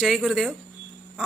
జై గురుదేవ్.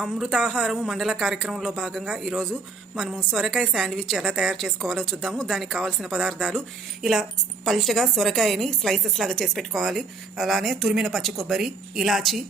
అమృతాహారము మండల కార్యక్రమంలో భాగంగా ఈరోజు మనము సొరకాయ శాండ్విచ్ ఎలా తయారు చేసుకోవాలో చూద్దాము. దానికి కావాల్సిన పదార్థాలు ఇలా పల్చగా సొరకాయని స్లైసెస్ లాగా చేసి పెట్టుకోవాలి. అలానే తురిమిన పచ్చి కొబ్బరి ఇలాచి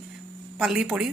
పల్లీ పొడి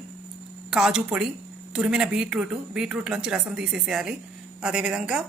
కాజు పొడి తురిమిన బీట్రూట్ బీట్రూట్లోంచి రసం తీసేసేయాలి. అదేవిధంగా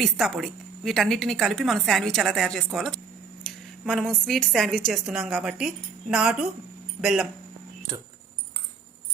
పిస్తా పొడి. వీటన్నిటిని కలిపి మనం శాండ్విచ్ ఎలా తయారు చేసుకోవాలో మనము స్వీట్ శాండ్విచ్ చేస్తున్నాం కాబట్టి నాటు బెల్లం.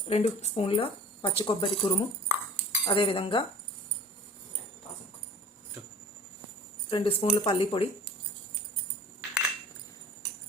రెండు స్పూన్ల పచ్చి కొబ్బరి తురుము అదేవిధంగా రెండు స్పూన్ల పల్లి పొడి.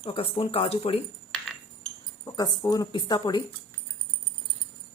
ఒక స్పూన్ కాజు పొడి. ఒక స్పూన్ పిస్తా పొడి.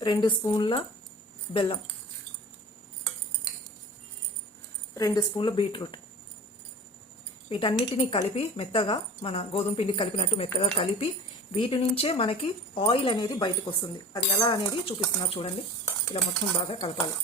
రెండు స్పూన్ల బెల్లం. రెండు స్పూన్ల బీట్రూట్. వీటన్నిటిని కలిపి మెత్తగా మన గోధుమ పిండి కలిపినట్టు మెత్తగా కలిపి వీటి నుంచే మనకి ఆయిల్ అనేది బయటకు వస్తుంది. అది ఎలా అనేది చూపిస్తున్నా చూడండి. ఇలా మొత్తం బాగా కలపాలి.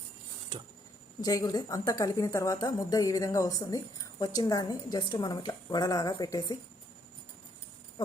జై గురుదేవ్. అంతా కలిపిన తర్వాత ముద్ద ఈ విధంగా వస్తుంది. వచ్చిన దాన్ని జస్ట్ మనం ఇట్లా వడలాగా పెట్టేసి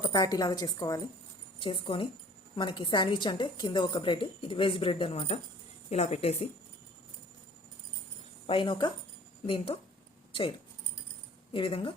ఒక ప్యాటీలాగా చేసుకోవాలి. చేసుకొని మనకి శాండ్విచ్ అంటే కింద ఒక బ్రెడ్ ఇది వెజ్ బ్రెడ్ అనమాట ఇలా పెట్టేసి పైన ఒక దీంతో చేయడం. ఈ విధంగా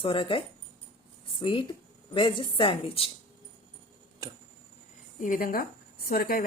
సొరకాయ స్వీట్ వెజ్ శాండ్విచ్. ఈ విధంగా సొరకాయ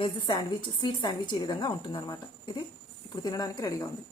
వెజ్ శాండ్విచ్ స్వీట్ శాండ్విచ్ ఈ విధంగా ఉంటుందన్నమాట. ఇది ఇప్పుడు తినడానికి రెడీగా ఉంది.